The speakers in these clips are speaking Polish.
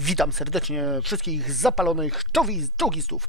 Witam serdecznie wszystkich zapalonych czołgistów.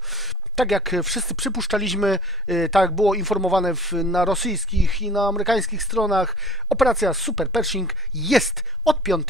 Tak jak wszyscy przypuszczaliśmy, y, tak było informowane w, na rosyjskich i na amerykańskich stronach, operacja Super Pershing jest od 5,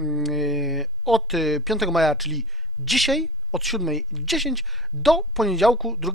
y, od y, 5 maja, czyli dzisiaj, od 7.10 do poniedziałku 2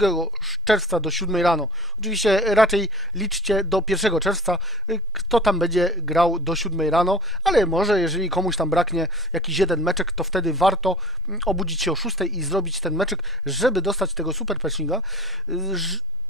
czerwca do 7 rano. Oczywiście raczej liczcie do 1 czerwca, y, kto tam będzie grał do 7 rano, ale może jeżeli komuś tam braknie jakiś jeden meczek, to wtedy warto mm, obudzić się o 6 i zrobić ten meczek, żeby dostać tego super patchinga. Y,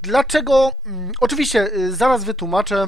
Dlaczego? Mm, Oczywiście y, zaraz wytłumaczę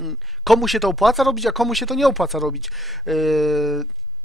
mm, komu się to opłaca robić, a komu się to nie opłaca robić.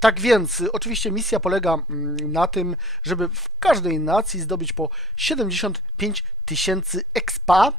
Tak więc, oczywiście misja polega mm, na tym, żeby w każdej nacji zdobyć po 75 tysięcy expa.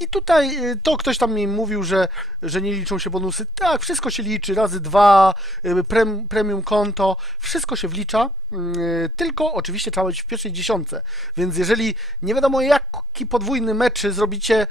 I tutaj y, to ktoś tam mi mówił, że, że nie liczą się bonusy. Tak, wszystko się liczy, razy dwa, y, prem, premium konto, wszystko się wlicza, y, tylko oczywiście trzeba być w pierwszej dziesiątce. Więc jeżeli nie wiadomo jaki podwójny mecz zrobicie,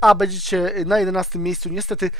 a będziecie na 11 miejscu, niestety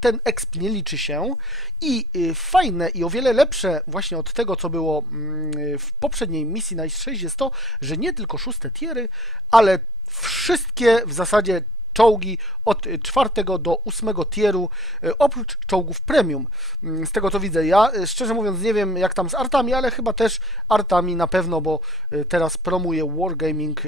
ten exp nie liczy się. I fajne i o wiele lepsze właśnie od tego, co było mm, w poprzedniej misji na 6 jest to, że nie tylko szóste tiery, ale wszystkie w zasadzie czołgi od czwartego do ósmego tieru, y, oprócz czołgów premium. Mm, Z tego co widzę, ja y, szczerze mówiąc nie wiem jak tam z artami, ale chyba też artami na pewno, bo y, teraz promuje Wargaming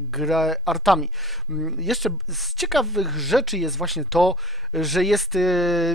grę artami. Mm, Jeszcze z ciekawych rzeczy jest właśnie to, że jest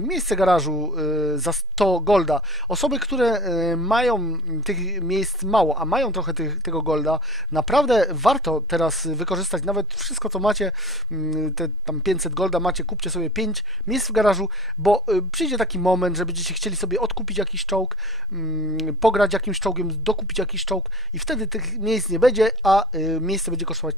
miejsce garażu za 100 golda. Osoby, które mają tych miejsc mało, a mają trochę tych, tego golda, naprawdę warto teraz wykorzystać nawet wszystko, co macie, mm, te tam 500 golda macie, kupcie sobie 5 miejsc w garażu, bo y, przyjdzie taki moment, że będziecie chcieli sobie odkupić jakiś czołg, mm, pograć jakimś czołgiem, dokupić jakiś czołg i wtedy tych miejsc nie będzie, a y, miejsce będzie kosztować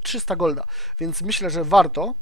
300 golda. Więc myślę, że warto.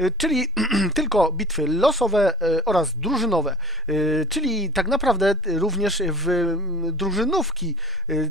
Y, Czyli tylko bitwy losowe y, oraz drużynowe, Y, czyli tak naprawdę również w mm, drużynówki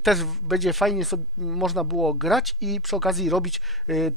też będzie fajnie sobie można było grać i przy okazji robić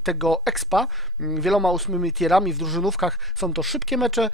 tego expa mm, wieloma ósmymi tierami w drużynówkach. Są to szybkie mecze,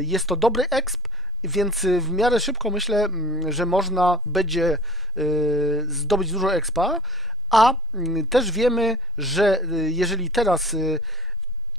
jest to dobry exp, więc w miarę szybko myślę, mm, że można będzie zdobyć dużo expa, a też wiemy, że jeżeli teraz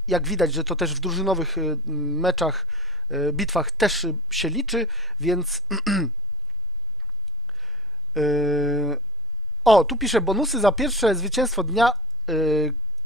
jak widać, że to też w drużynowych y, meczach, y, bitwach też się liczy, więc. y, O, tu pisze bonusy za pierwsze zwycięstwo dnia,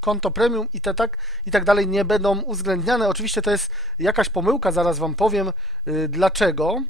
konto premium i, te, tak, i tak dalej nie będą uwzględniane. Oczywiście to jest jakaś pomyłka, zaraz Wam powiem dlaczego.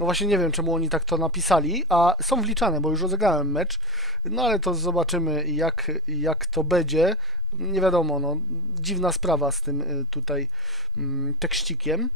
No właśnie nie wiem, czemu oni tak to napisali, a są wliczane, bo już rozegrałem mecz. No ale to zobaczymy, jak, jak to będzie. Nie wiadomo, no, dziwna sprawa z tym y, tutaj mm, tekścikiem.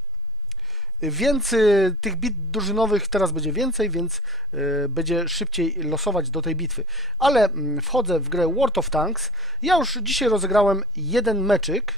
Więc y, tych bit drużynowych teraz będzie więcej, więc y, będzie szybciej losować do tej bitwy. Ale mm, wchodzę w grę World of Tanks. Ja już dzisiaj rozegrałem jeden meczyk.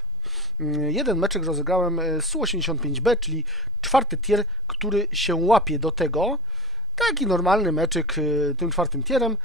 Mm, Jeden meczek rozegrałem y, Su-85B, czyli czwarty tier, który się łapie do tego. Taki normalny meczyk tym czwartym tierem.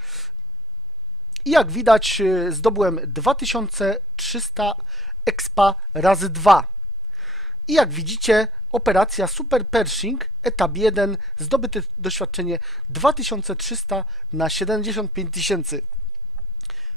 I jak widać, y, zdobyłem 2300 expa razy 2. I jak widzicie, operacja Super Pershing, etap 1, zdobyte doświadczenie 2300 na 75 tysięcy.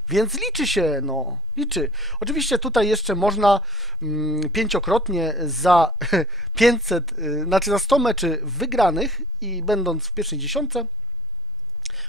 Więc liczy się, no, liczy. Oczywiście tutaj jeszcze można mm, pięciokrotnie za 500, y, znaczy za 100 meczy wygranych i będąc w pierwszej dziesiątce,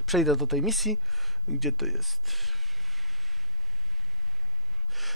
przejdę do tej misji, gdzie to jest.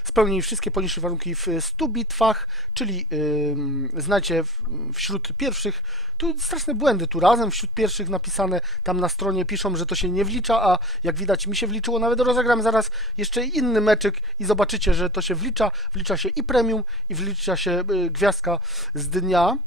Spełnij wszystkie poniższe warunki w 100 bitwach, czyli ym, znacie w, wśród pierwszych, tu straszne błędy, tu razem wśród pierwszych napisane, tam na stronie piszą, że to się nie wlicza, a jak widać mi się wliczyło, nawet rozegram zaraz jeszcze inny meczyk i zobaczycie, że to się wlicza, wlicza się i premium i wlicza się y, gwiazdka z dnia.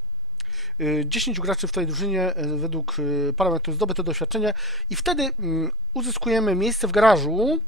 Y, 10 graczy w tej drużynie y, według y, parametrów zdobyte doświadczenie i wtedy mm, uzyskujemy miejsce w garażu.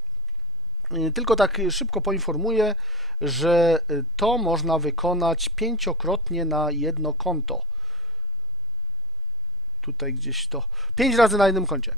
Y, Tylko tak szybko poinformuję, że y, to można wykonać pięciokrotnie na jedno konto. Tutaj gdzieś to. Pięć razy na jednym koncie.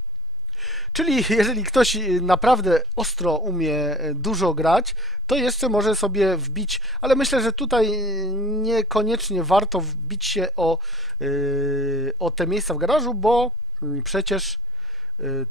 Czyli jeżeli ktoś y, naprawdę ostro umie y, dużo grać, to jeszcze może sobie wbić, ale myślę, że tutaj y, niekoniecznie warto wbić się o, o te miejsca w garażu, bo przecież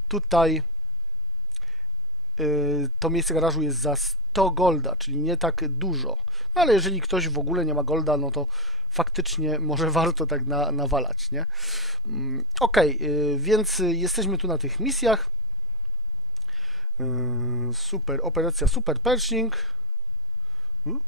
tutaj to miejsce garażu jest za 100 golda, czyli nie tak dużo. No ale jeżeli ktoś w ogóle nie ma golda, no to faktycznie może warto tak na, nawalać, nie? Mm, ok, więc jesteśmy tu na tych misjach. Y, super, operacja Super Pershing. Hmm?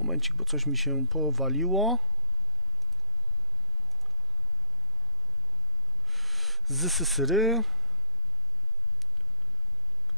Momencik, bo coś mi się powaliło. Zysysyry.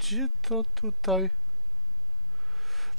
Gdzie to tutaj?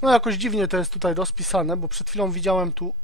No jakoś dziwnie to jest tutaj rozpisane, bo przed chwilą widziałem tu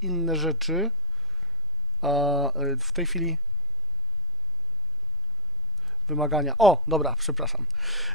inne rzeczy, a y, w tej chwili wymagania. O, dobra, przepraszam.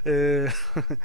Y,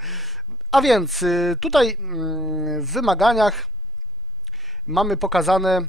a więc y, tutaj mm, w wymaganiach mamy pokazane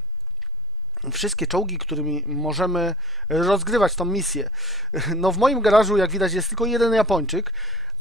wszystkie czołgi, którymi możemy rozgrywać tą misję. No w moim garażu, jak widać, jest tylko jeden Japończyk,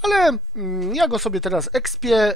ale mm, ja go sobie teraz ekspię, y,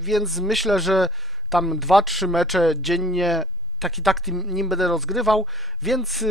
więc myślę, że tam 2-3 mecze dziennie taki tak nim będę rozgrywał, więc,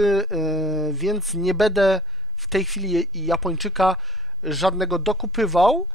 więc nie będę w tej chwili Japończyka żadnego dokupywał.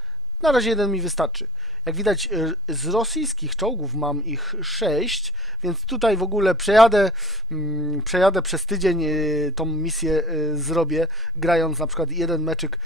Na razie jeden mi wystarczy. Jak widać, e, z rosyjskich czołgów mam ich 6, więc tutaj w ogóle przejadę, mm, przejadę przez tydzień e, tą misję e, zrobię, grając na przykład jeden meczyk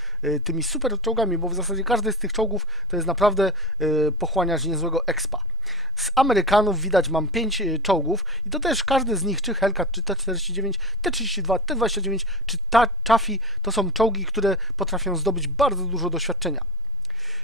tymi super czołgami, bo w zasadzie każdy z tych czołgów to jest naprawdę pochłaniacz niezłego expa. Z Amerykanów widać mam 5 czołgów i to też każdy z nich, czy Hellcat, czy T-49, T-32, T-29, czy ta Chaffee, to są czołgi, które potrafią zdobyć bardzo dużo doświadczenia.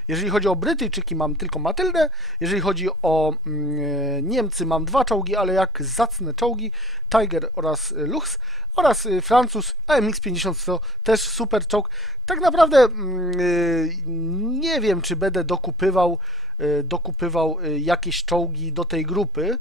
Jeżeli chodzi o Brytyjczyki, mam tylko Matyldę. Jeżeli chodzi o mm, e, Niemcy, mam dwa czołgi, ale jak zacne czołgi, Tiger oraz Lux oraz y, Francuz AMX-50 to też super czołg. Tak naprawdę mm, nie wiem, czy będę dokupywał dokupywał jakieś czołgi do tej grupy,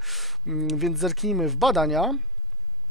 mm, więc zerknijmy w badania.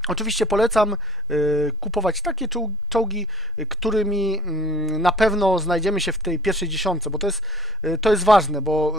Oczywiście polecam y, kupować takie czołgi, którymi mm, na pewno znajdziemy się w tej pierwszej dziesiątce, bo to jest, y, to jest ważne, bo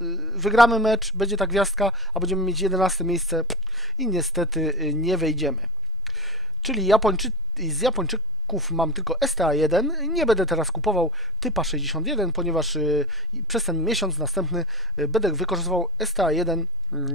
y, wygramy mecz, będzie ta gwiazdka, a będziemy mieć 11 miejsce i niestety nie wejdziemy. Czyli Japończy, z Japończyków mam tylko STA1. Nie będę teraz kupował typa 61, ponieważ przez ten miesiąc następny będę wykorzystywał STA1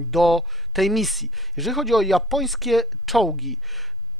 do tej misji. Jeżeli chodzi o japońskie czołgi,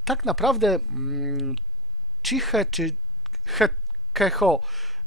tak naprawdę mm, Chihe czy He, Keho,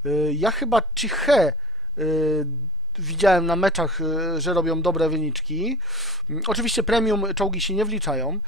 y, ja chyba Chihe y, widziałem na meczach, y, że robią dobre wyniczki. Mm, oczywiście premium czołgi się nie wliczają.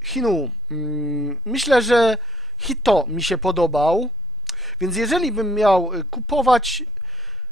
Hinu, mm, myślę, że Hito mi się podobał, więc jeżeli bym miał kupować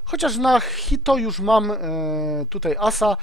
Chociaż na Hito już mam e, tutaj asa,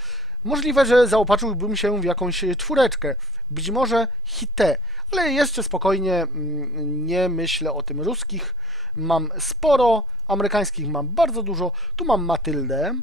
możliwe, że zaopatrzyłbym się w jakąś czwóreczkę. Być może Hite, ale jeszcze spokojnie mm, nie myślę o tym. Ruskich mam sporo, amerykańskich mam bardzo dużo. Tu mam Matyldę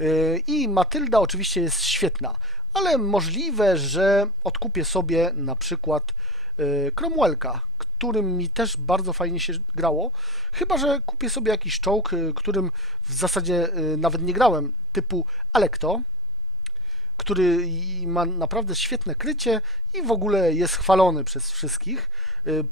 e, i Matylda oczywiście jest świetna, ale możliwe, że odkupię sobie na przykład e, Cromwellka, którym mi też bardzo fajnie się grało. Chyba, że kupię sobie jakiś czołg, y, którym w zasadzie y, nawet nie grałem, typu Alekto, który ma naprawdę świetne krycie i w ogóle jest chwalony przez wszystkich.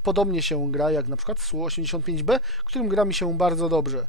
Podobnie się gra jak na przykład Su-85B, którym gra mi się bardzo dobrze.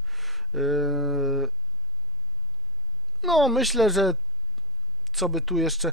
No, myślę, że co by tu jeszcze...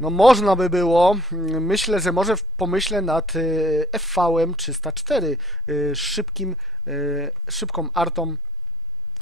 No można by było, myślę, że może pomyślę nad y, FV 304, y, szybkim, y, szybką artą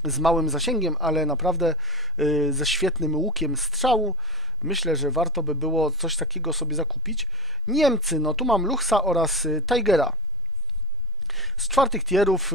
z małym zasięgiem, ale naprawdę ze świetnym łukiem strzału. Myślę, że warto by było coś takiego sobie zakupić. Niemcy, no tu mam Luchsa oraz Tigera. Z czwartych tierów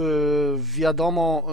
wiadomo,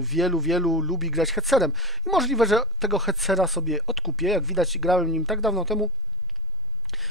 wielu, wielu lubi grać headserem. I możliwe, że tego headsera sobie odkupię. Jak widać, grałem nim tak dawno temu,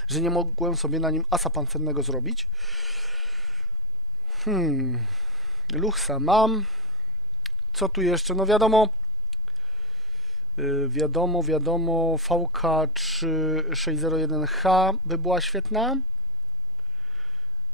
że nie mogłem sobie na nim asa pancernego zrobić. Hmm. Luchsa mam. Co tu jeszcze? No wiadomo, yy, wiadomo, wiadomo, VK3601H by była świetna.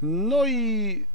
No i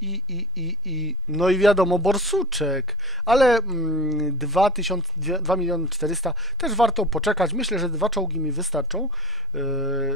I, i, i, i, no i wiadomo, borsuczek, ale mm, 2000, 2 miliony 400 też warto poczekać. Myślę, że dwa czołgi mi wystarczą.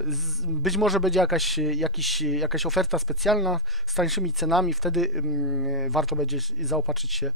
Z, być może będzie jakaś, jakiś, jakaś oferta specjalna z tańszymi cenami, wtedy yy, warto będzie zaopatrzyć się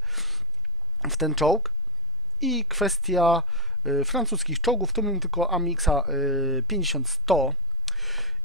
w ten czołg. I kwestia yy, francuskich czołgów, to mam tylko Amixa yy, 50-100.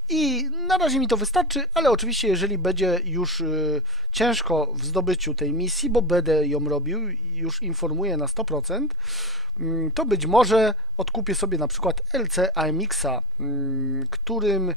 I na razie mi to wystarczy, ale oczywiście jeżeli będzie już y, ciężko w zdobyciu tej misji, bo będę ją robił już informuję na 100%, y, to być może odkupię sobie na przykład LC AMX-a, y, którym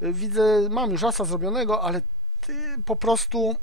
widzę, mam już asa zrobionego, ale po prostu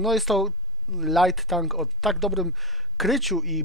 no jest to light tank o tak dobrym kryciu i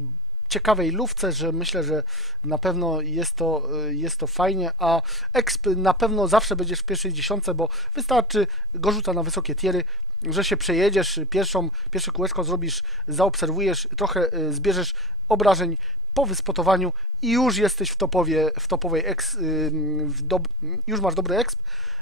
ciekawej lufce, że myślę, że na pewno jest to, y, jest to fajnie, a exp na pewno zawsze będziesz w pierwszej dziesiątce, bo wystarczy go rzuca na wysokie tiery, że się przejedziesz, pierwszą, pierwsze kółeczko zrobisz, zaobserwujesz, trochę y, zbierzesz obrażeń po wyspotowaniu i już jesteś w topowie, w topowej ex, y, w do, już masz dobry exp,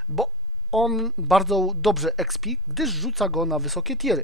bo on bardzo dobrze expi, gdyż rzuca go na wysokie tiery.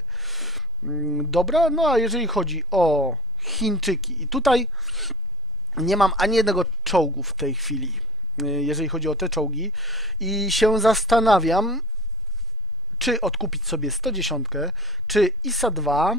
Mm, dobra, no a jeżeli chodzi o Chińczyki. I tutaj nie mam ani jednego czołgu w tej chwili, y, jeżeli chodzi o te czołgi. I się zastanawiam, czy odkupić sobie 110, czy ISA 2,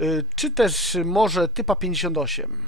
y, czy też może typa 58.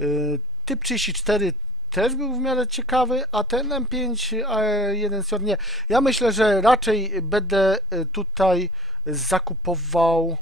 Y, typ 34 też był w miarę ciekawy, a ten M5 A1 nie. Ja myślę, że raczej będę tutaj zakupował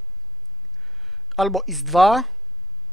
albo IS-2,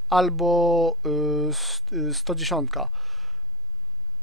albo y, 110. Y,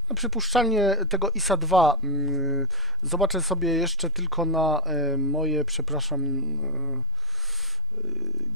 no, przypuszczalnie tego ISA 2 y, zobaczę sobie jeszcze tylko na y, moje, przepraszam,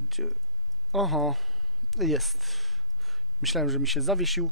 gdzie... Oho, jest. Myślałem, że mi się zawiesił.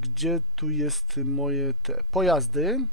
Gdzie tu jest moje te pojazdy?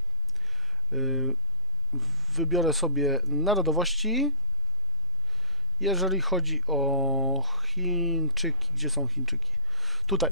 Wybiorę sobie narodowości jeżeli chodzi o Chińczyki, gdzie są Chińczyki? Tutaj.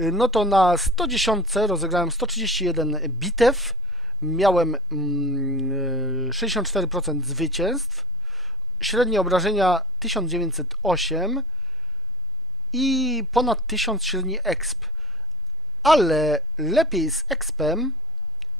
Y, no to na 110 rozegrałem 131 bitew, miałem 64% mm, zwycięstw, średnie obrażenia 1908 i ponad 1000 średni exp. Ale lepiej z expem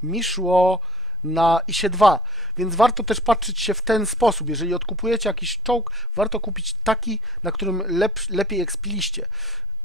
mi szło na ISie 2, więc warto też patrzeć się w ten sposób. Jeżeli odkupujecie jakiś czołg, warto kupić taki, na którym lep, lepiej ekspiliście.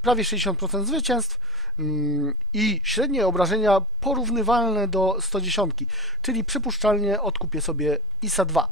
Prawie 60% zwycięstw mm, i średnie obrażenia porównywalne do 110, czyli przypuszczalnie odkupię sobie ISA 2.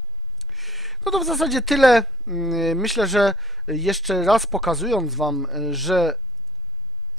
No to w zasadzie tyle. Mm, myślę, że jeszcze raz pokazując Wam, że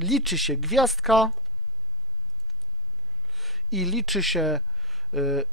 liczy się gwiazdka i liczy się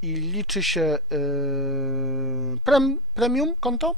i liczy się y, prem, premium konto,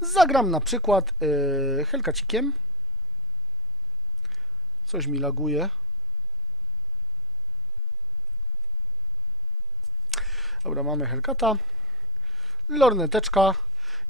zagram na przykład y, Helkacikiem. Coś mi laguje. Dobra, mamy Helkata. Lorneteczka.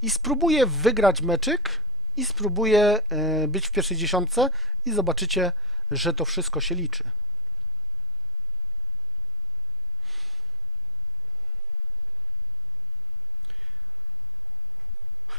I spróbuję wygrać meczyk i spróbuję być w pierwszej dziesiątce i zobaczycie, że to wszystko się liczy.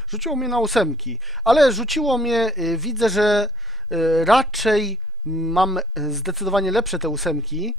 Rzuciło mnie na ósemki, ale rzuciło mnie, y, widzę, że y, raczej mam zdecydowanie lepsze te ósemki.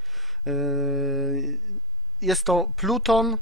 Y, jest to Pluton,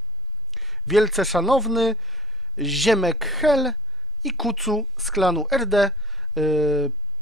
Wielce Szanowny, Ziemek Hel i Kucu z klanu RD.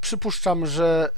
Przypuszczam, że,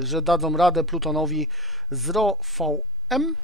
że dadzą radę Plutonowi z RO VM.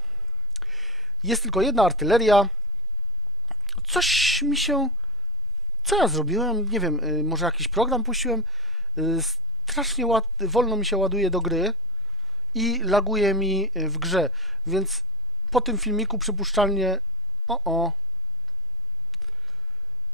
Jest tylko jedna artyleria. Coś mi się co ja zrobiłem? Nie wiem, y, może jakiś program puściłem? Y, strasznie ład... wolno mi się ładuje do gry i laguje mi y, w grze, więc po tym filmiku przypuszczalnie o o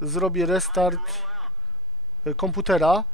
zrobię restart komputera.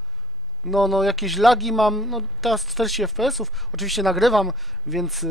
No, no, jakieś lagi mam, no teraz 40 FPS-ów. Oczywiście nagrywam, więc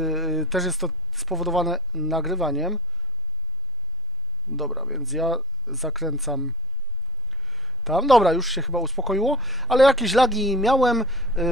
też jest to spowodowane nagrywaniem. Dobra, więc ja zakręcam tam, dobra, już się chyba uspokoiło, ale jakieś lagi miałem, yy,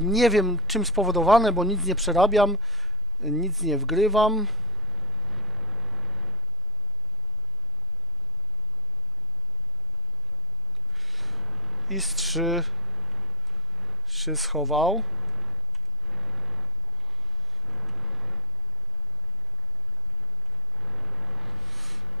nie wiem czym spowodowane, bo nic nie przerabiam, nic nie wgrywam. I z 3 się schował.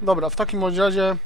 Dobra, w takim razie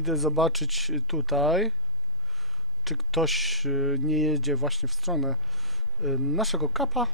idę zobaczyć tutaj, czy ktoś y, nie jedzie właśnie w stronę y, naszego kapa.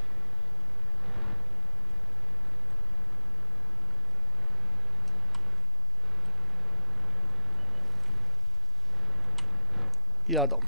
Jadą.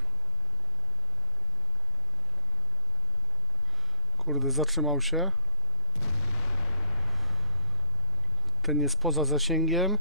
Kurde, zatrzymał się. Ten jest poza zasięgiem.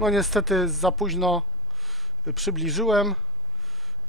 No niestety za późno przybliżyłem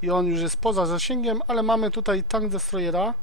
i on już jest poza zasięgiem, ale mamy tutaj tank destroyera,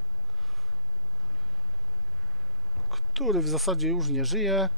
który w zasadzie już nie żyje.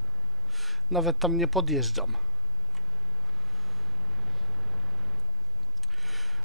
Nawet tam nie podjeżdżam.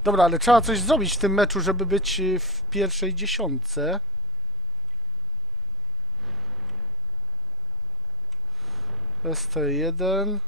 Dobra, ale trzeba coś zrobić w tym meczu, żeby być y, w pierwszej dziesiątce. ST1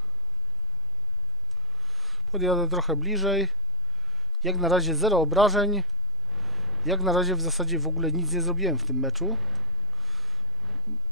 Podjadę trochę bliżej. Jak na razie zero obrażeń. Jak na razie w zasadzie w ogóle nic nie zrobiłem w tym meczu.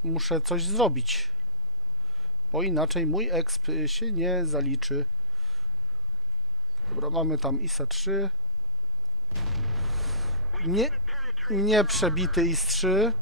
Muszę coś zrobić. Bo inaczej mój exp się nie zaliczy. Dobra, mamy tam ISA 3. Nie, nie przebity IS-3. Y,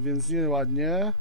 Więc nieładnie.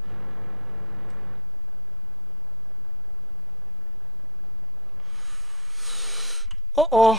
O, o!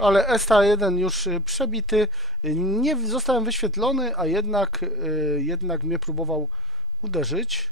Ale STA1 już y, przebity. Nie zostałem wyświetlony, a jednak, y, jednak mnie próbował uderzyć.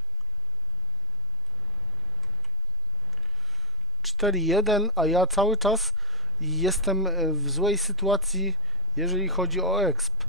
4-1, a ja cały czas jestem y, w złej sytuacji, jeżeli chodzi o exp.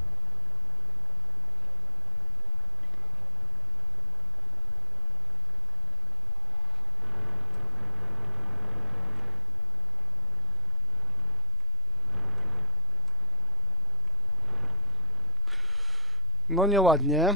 No nieładnie.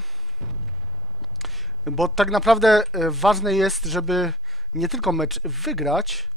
Bo tak naprawdę e, ważne jest, żeby nie tylko mecz wygrać,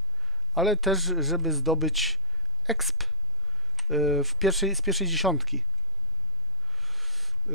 ale też, żeby zdobyć exp e, w pierwszej, z pierwszej dziesiątki. E,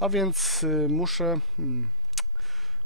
A więc muszę... hmm,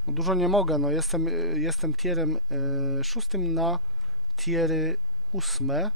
no Dużo nie mogę, no jestem, jestem tierem szóstym na tiery ósme,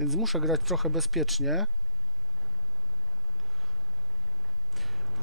więc muszę grać trochę bezpiecznie.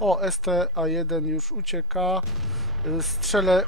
O, STA1 już ucieka. Y, Strzelę.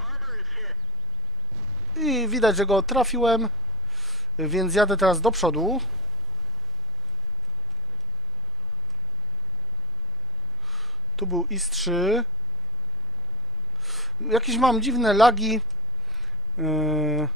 I widać, że go trafiłem. Y, Więc jadę teraz do przodu. Tu był IS-3. Jakieś mam dziwne lagi. Yy.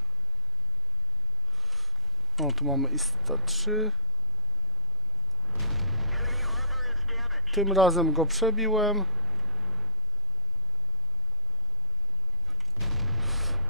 O, tu mamy IS-3. Tym razem go przebiłem.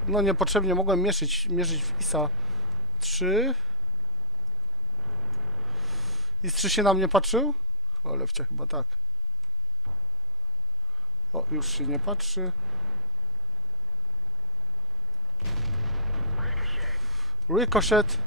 No niepotrzebnie mogłem mierzyć, mierzyć w ISA 3. IS 3 się na mnie patrzył? O, lewcia chyba tak. O, już się nie patrzy. Ricochet.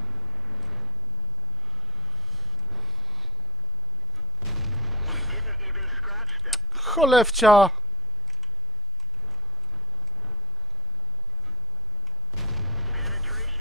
Cholewcia!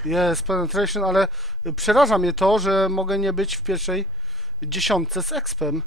Jest penetration, ale przeraża mnie to, że mogę nie być w pierwszej dziesiątce z expem.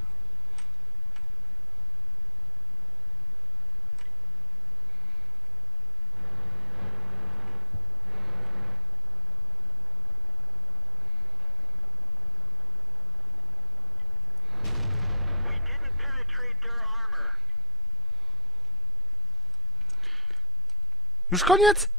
Już koniec?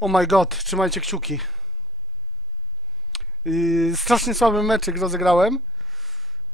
Oh my god, trzymajcie kciuki. Yy, strasznie słaby meczyk rozegrałem.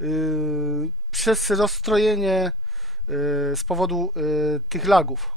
Yy, przez rozstrojenie z powodu y, tych lagów.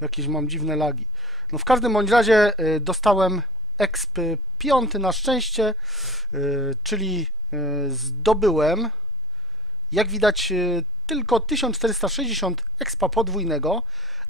Jakieś mam dziwne lagi. No w każdym bądź razie y, dostałem exp 5 na szczęście, y, czyli zdobyłem, jak widać, tylko 1460 expa podwójnego,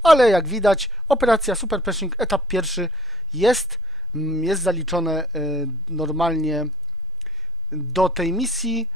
ale jak widać, operacja Super Pershing etap pierwszy jest, mm, jest zaliczone y, normalnie do tej misji,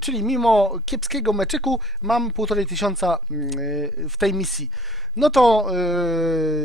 czyli mimo kiepskiego meczyku mam półtorej tysiąca y, w tej misji. No to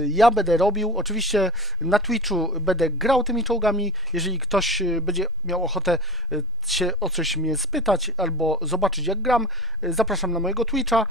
y, ja będę robił, oczywiście na Twitchu będę grał tymi czołgami, jeżeli ktoś y, będzie miał ochotę y, się o coś mnie spytać albo zobaczyć jak gram, y, zapraszam na mojego Twitcha.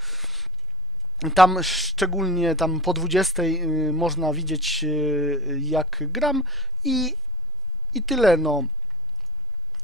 Tam szczególnie tam po 20 y, można widzieć y, jak gram i, i tyle no.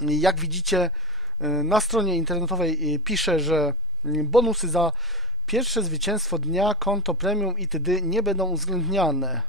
Jak widzicie y, na stronie internetowej y, pisze, że y, bonusy za pierwsze zwycięstwo dnia, konto premium i tedy nie będą uwzględniane.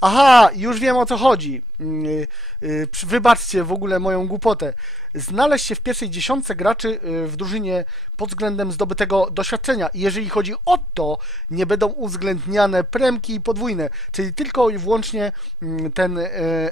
Aha, już wiem o co chodzi. Mm, y, y, Wybaczcie w ogóle moją głupotę. Znaleźć się w pierwszej dziesiątce graczy y, w drużynie pod względem zdobytego doświadczenia. I jeżeli chodzi o to, nie będą uwzględniane premki podwójne, czyli tylko i wyłącznie mm, ten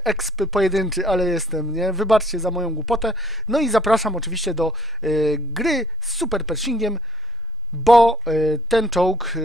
exp pojedynczy, ale jestem, nie? Wybaczcie za moją głupotę. No i zapraszam oczywiście do e, gry z Super Pershingiem, bo e, ten czołg e,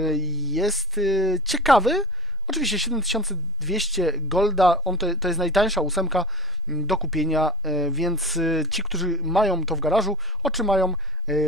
jest ciekawy. Oczywiście 7200 golda, on to, to jest najtańsza ósemka mm, do kupienia, e, więc e, ci, którzy mają to w garażu, otrzymają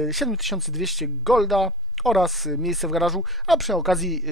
e, 7200 golda oraz e, miejsce w garażu, a przy okazji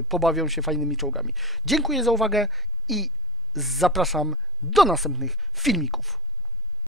e, pobawią się fajnymi czołgami. Dziękuję za uwagę i zapraszam do następnych filmików.